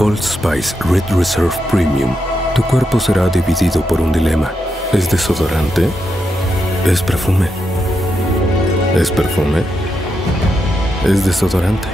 Old Spice Red Reserve Premium, tu cuerpo será dividido por un dilema. ¿Es desodorante? ¿Es perfume? ¿Es perfume? ¿Es desodorante?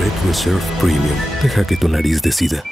Red Reserve Premium. Deja que tu nariz decida.